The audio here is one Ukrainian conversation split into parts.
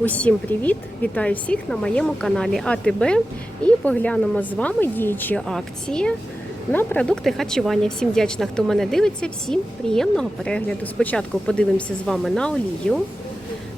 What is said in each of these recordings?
Усім привіт! Вітаю всіх на моєму каналі АТБ і поглянемо з вами діючі акції на продукти харчування. Всім вдячна, хто мене дивиться, всім приємного перегляду. Спочатку подивимося з вами на олію.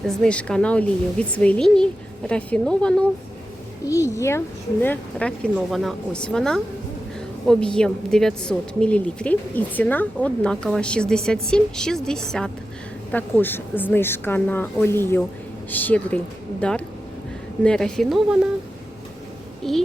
Знижка на олію від своєї лінії рафіновану і є не рафінована. Ось вона. Об'єм 900 мл і ціна однакова 67,60. Також знижка на олію щедрий дар, не рафінована і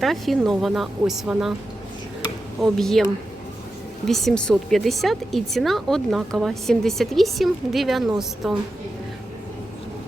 рафінована. Ось вона. Об'єм 850 і ціна однакова 78,90.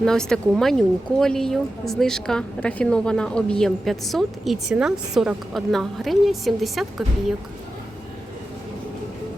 На ось таку манюньку олію знижка рафінована, об'єм 500 і ціна 41 гривня 70 копійок.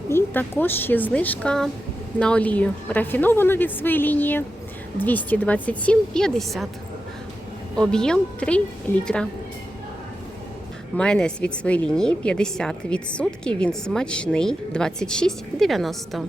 І також є знижка на олію рафіновану від своєї лінії 227,50. Об'єм 3 літра. Майонез від своєї лінії 50%. Він смачний 26,90.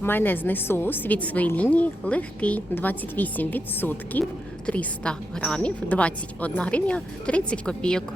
Майонезний соус від своєї лінії легкий 28%, 300 грамів, 21 гривня 30 копійок.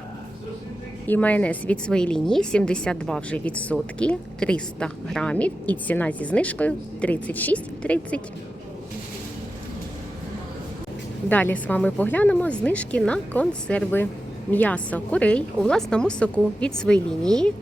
І майонез від своєї лінії 72 вже відсотки, 300 грамів і ціна зі знижкою 36,30. Далі з вами поглянемо знижки на консерви. М'ясо курей у власному соку від своєї лінії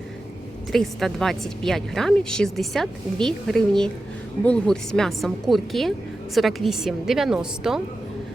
325 грамів 62 гривні. Булгур з м'ясом курки 48,90.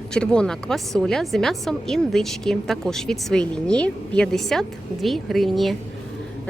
Червона квасоля з м'ясом індички. Також від своєї лінії 52 гривні.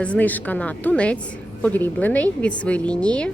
Знижка на тунець подріблений від своєї лінії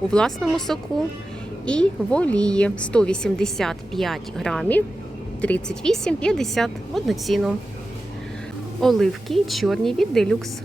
у власному соку і в олії 185 грамів 38,50 в одну ціну. Оливки чорні від делюкс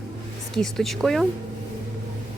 з кісточкою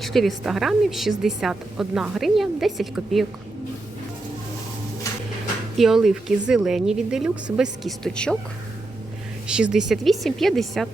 400 грамів 61 гривня 10 копійок. І оливки зелені від делюкс без кісточок 68,50.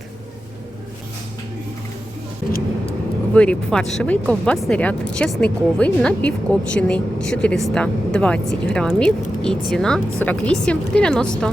Виріб фаршевий ковбасний ряд, чесниковий, напівкопчений 420 грамів і ціна 48,90.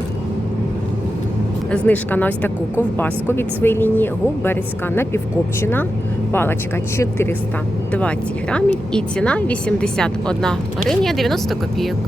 Знижка на ось таку ковбаску від своєї лінії губерська напівкопчена. Паличка 420 грамів і ціна 81 гривня 90 копійок.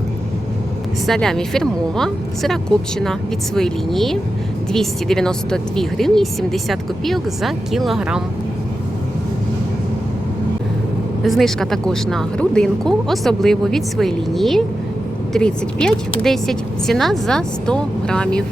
Салямі фірмова, сира копчена від своєї лінії 292 гривні 70 копійок за кілограм. Знижка також на грудинку, особливо від своєї лінії 35,10 ціна за 100 грамів.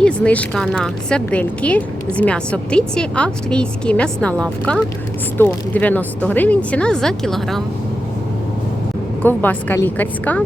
І знижка на сердельки з м'ясо птиці австрійські м'ясна лавка 190 гривень ціна за кілограм. Ковбаска лікарська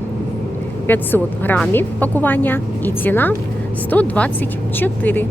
500 грамів пакування і ціна 124.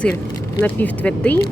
Сир напівтвердий,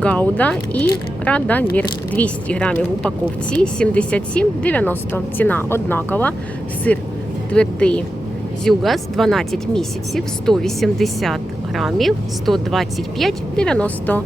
гауда і радамір 200 грамів в упаковці 77,90. Ціна однакова. Сир твердий Зюгас 12 місяців 180 грамів 125,90.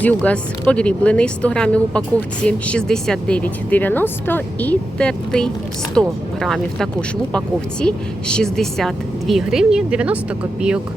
Дзюгас подріблений 100 грамів в упаковці 69,90 і тертий 100 грамів також в упаковці 62 гривні 90 копійок.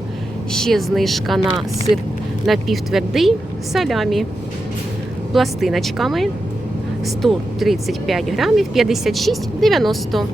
Ще знижка на сир напівтвердий салямі пластиночками 135 грамів 56,90.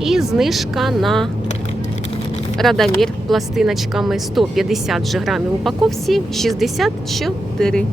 І знижка на Радамір пластиночками 150 же грамів упаковці 64.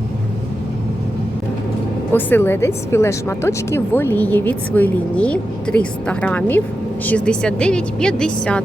Оселедець філе шматочки в олії від своєї лінії 300 грамів 69,50.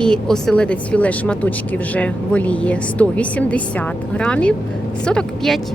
І оселедець філе шматочки вже в олії 180 грамів 45.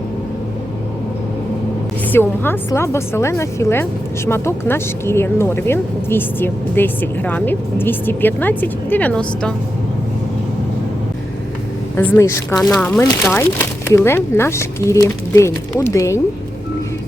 Сьомга слабосолена філе шматок на шкірі Норвін 210 грамів 215,90. Знижка на менталь філе на шкірі день у день.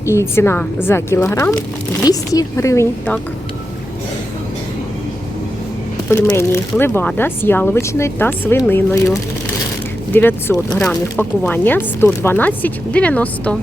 І ціна за кілограм 200 гривень. Так. Пельмені левада з яловичною та свининою. 900 грамів пакування 112,90.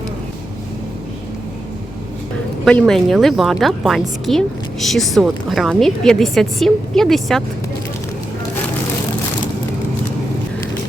Пельмені левада панські 600 грамів 57,50.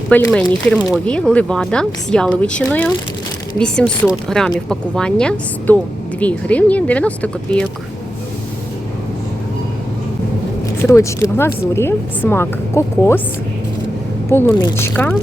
Пельмені фірмові Левада з яловичиною 800 грамів пакування 102 гривні 90 копійок. Сирочки в глазурі, смак кокос, полуничка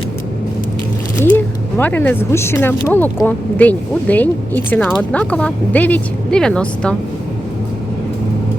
і варене згущене молоко день у день. І ціна однакова 9,90.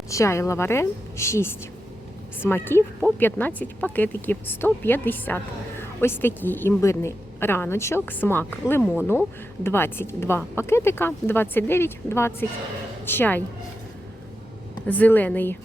Чай лаваре 6 смаків по 15 пакетиків 150. Ось такий імбирний раночок, смак лимону 22 пакетика 29,20. Чай зелений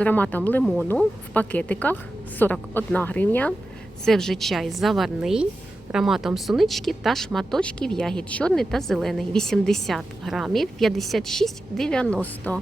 з ароматом лимону в пакетиках 41 гривня. Це вже чай заварний ароматом сунички та шматочків ягід чорний та зелений 80 грамів 56,90.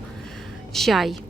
Чай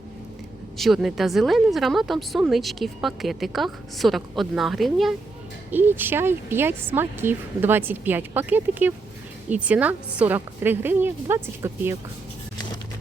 чорний та зелений з ароматом сунички в пакетиках 41 гривня. І чай 5 смаків 25 пакетиків. І ціна 43 гривні 20 копійок.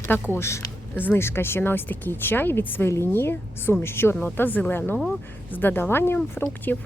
Також знижка ще на ось такий чай від своєї лінії, суміш чорного та зеленого з додаванням фруктів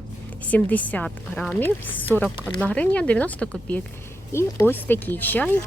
70 грамів, 41 гривня 90 копійок. І ось такий чай е,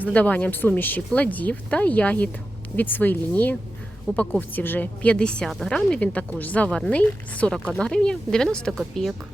з додаванням суміші плодів та ягід від своєї лінії. В упаковці вже 50 грамів, він також заварний, 41 гривня 90 копійок.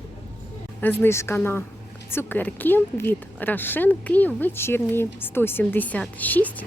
Знижка на цукерки від Рошен Київ вечірні 176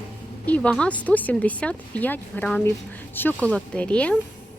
і вага 175 грамів. Чоколатерія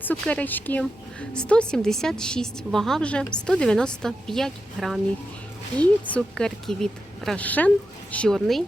цукерочки 176, вага вже 195 грамів. І цукерки від Рошен чорний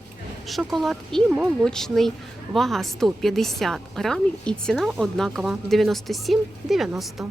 шоколад і молочний. Вага 150 грамів і ціна однакова 97,90.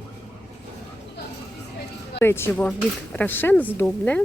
Печиво від Рошен здобне.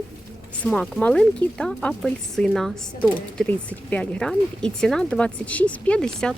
Смак малинки та апельсина 135 грамів і ціна 26,50.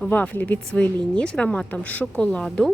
Вафлі від своєї лінії з ароматом шоколаду,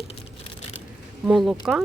молока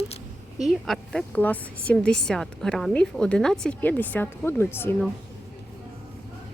і Артек клас 70 грамів 11,50 в одну ціну.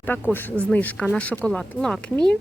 Також знижка на шоколад лакмі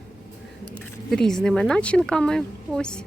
з різними начинками. Ось.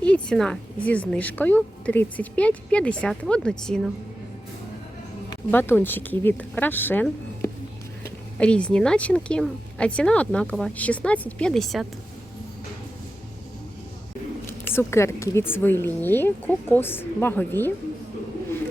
І ціна зі знижкою 35,50 в одну ціну. Батончики від Рошен. Різні начинки, а ціна однакова 16,50. Цукерки від своєї лінії, кокос вагові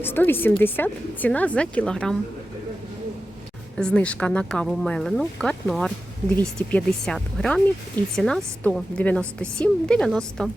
180 ціна за кілограм. Знижка на каву мелену Катнуар 250 грамів і ціна 197,90.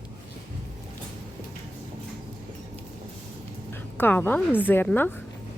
Кава в зернах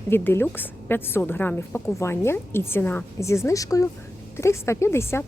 від Deluxe 500 грамів пакування і ціна зі знижкою 350.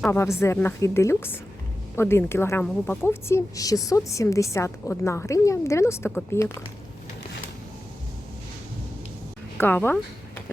Кава в зернах від Deluxe 1 кг в упаковці 671 гривня 90 копійок. Кава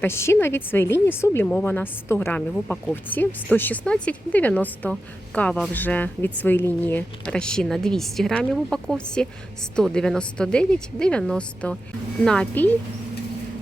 розчина від своєї лінії сублімована. 100 грамів в упаковці. 116,90. Кава вже від своєї лінії. Розчина 200 грамів в упаковці. 199,90. Напій,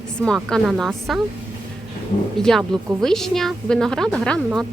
смак ананаса, яблуко вишня, виноград гранат.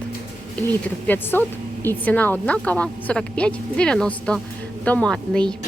Літр 500 і ціна однакова 45,90. Томатний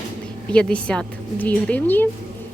52 гривні.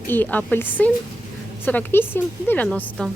І апельсин. 48,90.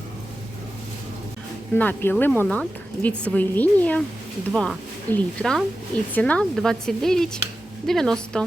Напій лимонад від своєї лінії 2 літра і ціна 29,90.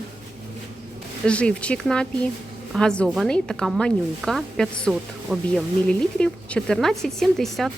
Живчик напій газований, така манюнька 500 об'єм мілілітрів 14,70.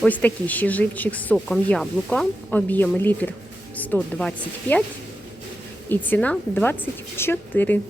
Ось такий ще живчик з соком яблука, об'єм літр 125 і ціна 24.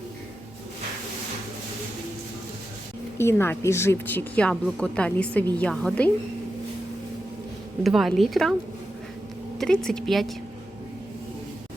І напій живчик яблуко та лісові ягоди 2 літра 35.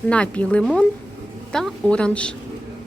Напій лимон та оранж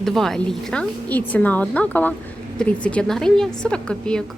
2 літра і ціна однакова 31 гривня 40 копійок.